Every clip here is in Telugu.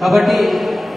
కాబట్టి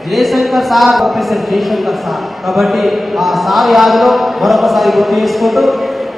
Jayashankar sir professor Jayashankar sir. కాబట్టి ఆ సార్ యాదలో మరొకసారి గుర్తు చేసుకుంటూ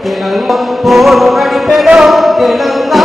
తెలంగాణ పోరు నడిపెలో తెలంగాణలో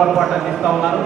పొరపాటు అందిస్తూ ఉన్నారు.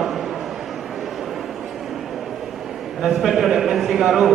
రెస్పెక్టెడ్ ఎమ్మెల్సీ గారు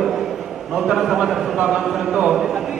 నూతన సంవత్సర శుభాకాంక్షలతో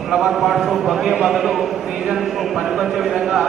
ఫ్లవర్ పాట్స్ ఒకే బదులు సీజన్స్ పనికొచ్చే విధంగా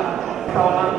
ఇస్తా ఉన్నారు.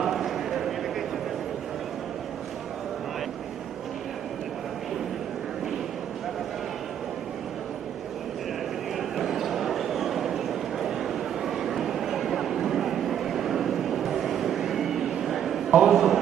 హౌస్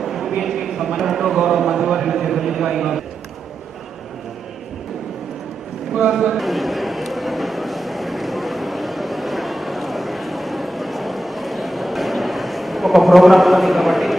ఒక ప్రోగ్రామ్ ఉంది కాబట్టి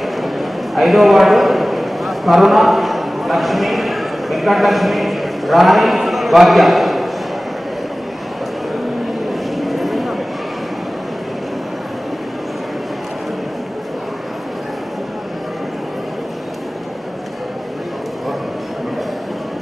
ఐదో వార్డు కరుణ లక్ష్మి వెంకటలక్ష్మి రాణి భాగ్య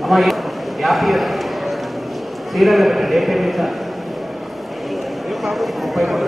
అమ్మ యాభై సీరియల్ పెట్టండి ఏమి సార్ ముప్పై మూడు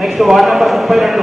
నెక్స్ట్ వార్డ్ నెంబర్ ముప్పై రెండు.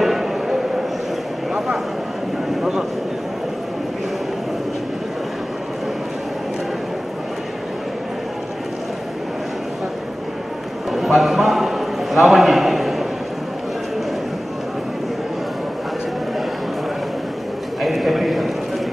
ఐదు చెప్పండి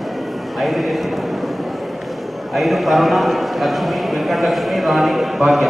ఐదు చేసి ఐదు కరుణ లక్ష్మి వెంకటలక్ష్మి రాణి భాగ్య.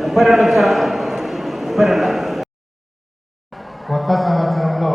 ముప్పై రెండు వచ్చారా ముప్పై రెండు కొత్త సంవత్సరంలో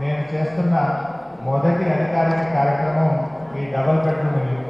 నేను చేస్తున్న మొదటి అధికారిక కార్యక్రమం ఈ డబల్ బెడ్రూమ్ ఇల్లు.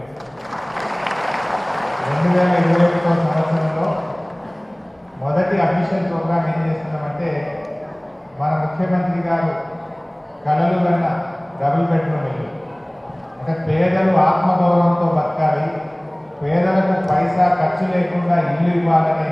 రెండు వేల ఇరవై ఒకటో సంవత్సరంలో మొదటి ప్రోగ్రామ్ ఏం చేస్తున్నామంటే మన ముఖ్యమంత్రి గారు కళలు కన్న డబుల్ బెడ్రూమ్ ఇల్లు. అంటే పేదలు ఆత్మగౌరవంతో బతకాలి పేదలకు పైసా ఖర్చు లేకుండా ఇల్లు ఇవ్వాలనే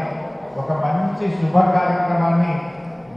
ఒక మంచి శుభ కార్యక్రమాన్ని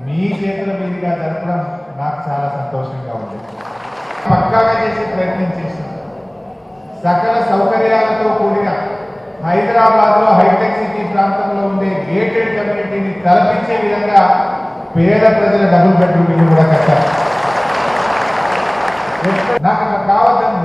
మీ చేతుల మీదుగా జరపడం నాకు చాలా సంతోషంగా ఉంది. పక్కాగా చేసే ప్రయత్నం చేస్తున్నాను సకల సౌకర్యాలతో కూడిన హైదరాబాద్లో హైటెక్ సిటీ ప్రాంతంలో ఉండే గేటెడ్ కమ్యూనిటీని తలపించే విధంగా పేద ప్రజల డబుల్ బెడ్రూమ్ ఇల్లు కూడా కట్టారు. నాకు అక్కడ కావద్దని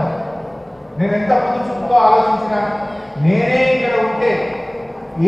నేను ఎంత ముందు చూపుతో ఆలోచించినా నేనే ఇక్కడ ఉంటే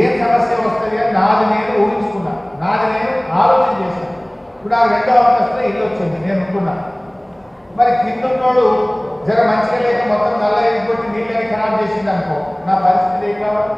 ఏ సమస్య వస్తుంది అని నాది నేను ఊహించుకున్నా. నాది నేను ఆలోచన చేశాను. ఇప్పుడు ఆ రెండో అంతస్తులో ఇల్లు వచ్చింది నేను అనుకున్నా. మరి కింద ఉన్నోడు జర మంచిగా లేక మొత్తం నల్ల ఎగిపోతే నీళ్ళని ఖరాబ్ చేసింది అనుకో నా పరిస్థితి ఏం కావాలి?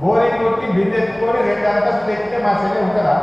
బోరింగ్ కొట్టి బిందె ఎత్తుకొని రెండు అంతస్తులు ఎక్కితే మా చెల్లె ఉంటుందా?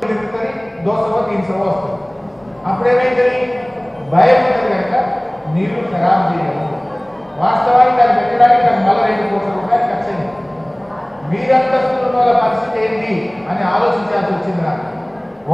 తిరుగుతుంది దోసవో తీన్సవో వస్తుంది. అప్పుడేమైందని భయం ఉంటుంది కనుక నీళ్ళు ఖరాబ్ చేయము వాస్తవానికి దాన్ని పెట్టడానికి నాకు మళ్ళీ రెండు కోట్ల రూపాయలు ఖర్చు అయింది మీరంతస్తులు వాళ్ళ పరిస్థితి ఏంటి అని ఆలోచించాల్సి వచ్చింది నాకు.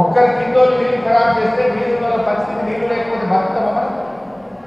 ఒక్కరి కిందోళ్ళు నీళ్ళు ఖరాబ్ చేస్తే మీరు వాళ్ళ పరిస్థితి నీళ్ళు లేకపోతే బతుకమ్మ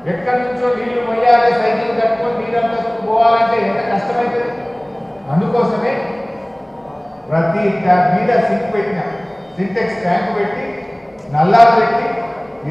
ఎక్కడి నుంచో నీళ్ళు మొయ్యాలి సైకిల్ కట్టుకొని నీళ్ళంతా పోవాలంటే ఎంత కష్టమైతుంది అందుకోసమే ప్రతి మీద సింక్ పెట్టిన. సింటెక్స్ ట్యాంక్ పెట్టి నల్లాలు పెట్టి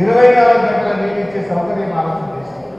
ఇరవై నాలుగు గంటల నీళ్ళు ఇచ్చే సౌకర్యం ఆలోచన చేసింది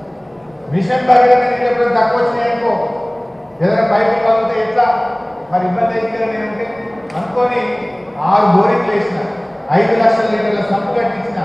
మిషన్ భగీరథ నీళ్ళు ఎప్పుడైనా తక్కువ వచ్చినాయనుకో ఏదైనా పైపులు పగిలితే ఎట్లా? మరి ఇబ్బంది అయితే కదా నేను ఉంటే. అనుకొని ఆరు బోరింగ్లు వేసిన ఐదు లక్షల లీటర్ల సంపు కట్టించిన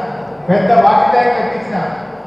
పెద్ద వాటర్ ట్యాంక్ కట్టించిన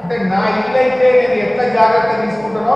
అంటే నా ఇల్లు అయితే నేను ఎట్లా జాగ్రత్త తీసుకుంటానో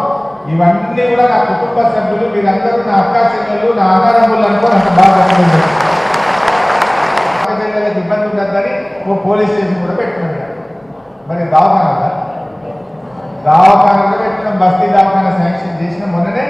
ఇవన్నీ కూడా నా కుటుంబ సభ్యులు మీరందరూ నా అక్కా చెల్లెలు నా అన్నదమ్ములు అనుకో నాకు బాగా అర్థమైంది. అక్క చెల్లెలకు ఇబ్బంది ఉండద్దని ఓ పోలీస్ స్టేషన్ కూడా పెట్టుకున్నాడు మరి దవాఖానా దవాఖానలో పెట్టిన బస్తీ దవాఖానా శాంక్షన్ చేసిన. మొన్ననే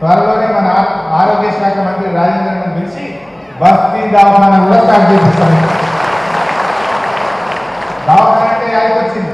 త్వరలోనే మన ఆరోగ్య శాఖ మంత్రి రాజేంద్రను పిలిచి బస్తీ దవాఖానా కూడా స్టార్ట్ చేపిస్తాం దవాఖానా అంటే యాడికి వచ్చింది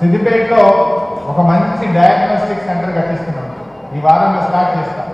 సిద్దిపేటలో ఒక మంచి డయాగ్నోస్టిక్ సెంటర్ కట్టిస్తున్నాం. ఈ వారంలో స్టార్ట్ చేస్తాం.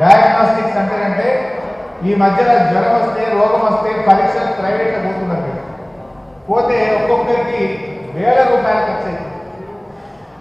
డయాగ్నోస్టిక్ సెంటర్ అంటే ఈ మధ్యలో జ్వరం వస్తే రోగం వస్తే పరీక్షలు ప్రైవేట్లో పోతున్నారు పోతే ఒక్కొక్కరికి వేల రూపాయలు ఖర్చు అవుతుంది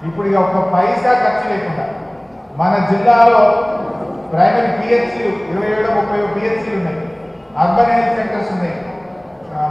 ఇప్పుడు ఇక ఒక్క పైసా ఖర్చు లేకుండా మన జిల్లాలో ప్రైమరీ పిహెచ్సీలు ఇరవై ఏడు ముప్పై పిహెచ్సీలు ఉన్నాయి. అర్బన్ హెల్త్ సెంటర్స్ ఉన్నాయి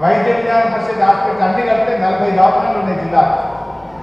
వైద్య విజ్ఞాన పరిషత్ హాస్పిటల్ అన్ని కలిపితే నలభై దవాఖానాలు ఉన్నాయి జిల్లా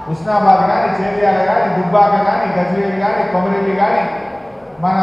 హుస్నాబాద్ కానీ చేర్యాల కానీ దుబ్బాక కానీ గజ్వేల్ కానీ కొమరెల్లి కానీ మన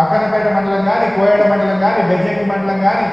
అక్కనపేట మండలం కానీ కోయడ మండలం కానీ బెజ్జంకి మండలం కానీ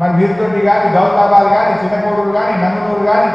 మన వీరుతొట్టి కానీ దౌతాబాద్ కానీ చిన్నకోడూరు కానీ నందనూరు కానీ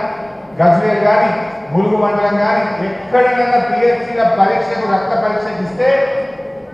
గజ్వేల్ కానీ ములుగు మండలం కానీ ఎక్కడికైనా పిహెచ్సీల పరీక్షకు రక్త పరీక్షకు ఇస్తే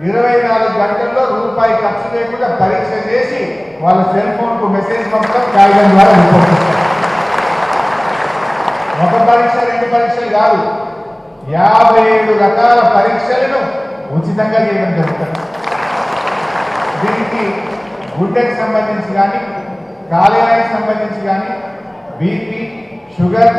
ఇరవై నాలుగు గంటల్లో రూపాయి ఖర్చు లేకుండా పరీక్ష చేసి వాళ్ళ సెల్ ఫోన్కు మెసేజ్ పంపడం కాగితం ద్వారా రిపోర్ట్ ఒక పరీక్ష రెండు పరీక్షలు కాదు. యాభై ఏడు రకాల పరీక్షలను ఉచితంగా చేయడం జరుగుతుంది. దీనికి గుండెకి సంబంధించి కానీ కాలేయానికి సంబంధించి కానీ BP sugar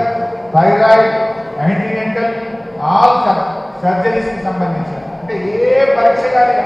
thyroid antenatal all సర్జరీస్కి సంబంధించి అంటే ఏ పరీక్ష కానీ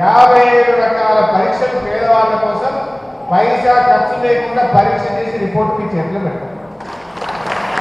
యాభై ఏడు రకాల పరీక్షలు పేదవాళ్ళ కోసం పైసా ఖర్చు లేకుండా పరీక్ష చేసి రిపోర్ట్ మీ చేతిలో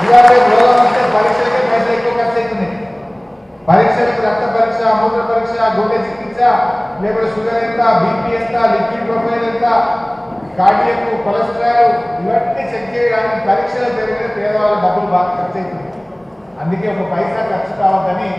ఇవాళ రోగం వస్తే పరీక్షలకే పైసలు ఎక్కువ ఖర్చు అవుతున్నాయి. పరీక్షలకు రక్త పరీక్ష మూత్ర పరీక్ష గుండె చికిత్స లేకపోతే షుగర్ ఎంత బీపీ ఎంత లిక్విడ్ ప్రొఫైల్ ఎంత కార్డియక్ కొలెస్ట్రాల్ ఇవన్నీ చెక్ చేయడానికి పరీక్షలు జరిగిన పేదవాళ్ళ డబ్బులు బాగా ఖర్చు అవుతుంది అందుకే ఒక పైసా ఖర్చు కావద్దని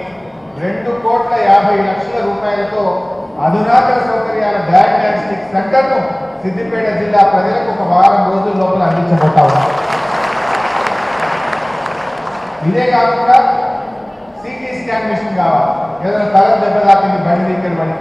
రెండు కోట్ల యాభై లక్షల రూపాయలతో అధునాతన సౌకర్యాల డయాగ్నాస్టిక్ సెంటర్ను సిద్దిపేట జిల్లా ప్రజలకు ఒక వారం రోజుల లోపల అందించబోతా ఇదే కాకుండా సిటీ స్కాన్ మిషన్ కావాలి. ఏదైనా తలకు దెబ్బ తాకింది బండి దగ్గర పడి.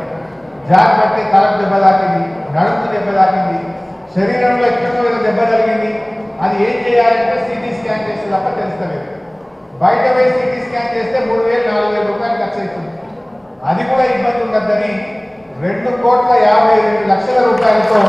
జారి పట్టి తలం దెబ్బ తాకింది నడుపు దెబ్బ తాకింది శరీరంలో ఎక్కడో దెబ్బ తగిలింది అది ఏం చేయాలంటే సిటీ స్కాన్ చేస్తే తప్ప తెలుస్తలేదు. బయట పోయి సిటీ స్కాన్ చేస్తే మూడు వేలు నాలుగు వేల రూపాయలు ఖర్చు అవుతుంది అది కూడా ఇబ్బంది ఉండద్దని రెండు కోట్ల యాభై రెండు లక్షల రూపాయలతో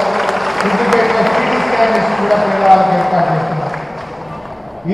సిటీ స్కాన్ మిషన్ కూడా పేదవాళ్ళకి ఏర్పాటు చేస్తున్నారు.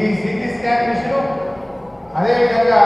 ఈ సిటీ స్కాన్ మిషన్ అదేవిధంగా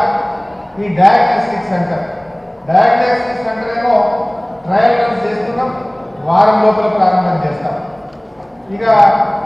ఈ డయాగ్నోస్టిక్ సెంటర్ డయాగ్నోస్టిక్ సెంటర్ ఏమో ట్రయల్ రన్స్ చేస్తున్నాం వారం లోపల ప్రారంభం చేస్తాం. ఇక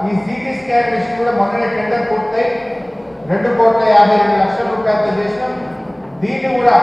ఈ సిటీ స్కాన్ మిషన్ కూడా మొన్ననే టెండర్ పూర్తయి రెండు కోట్ల యాభై రెండు లక్షల రూపాయలతో చేసినాం. దీన్ని కూడా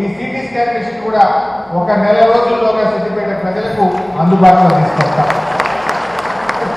ఈ సిటీ స్కాన్ మిషన్ కూడా ఒక నెల రోజుల్లోగా సిద్దిపేట ప్రజలకు అందుబాటులో తీసుకొస్తాం.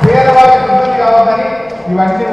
పేదవాళ్ళకి ఇబ్బంది కావద్దని ఇవన్నీ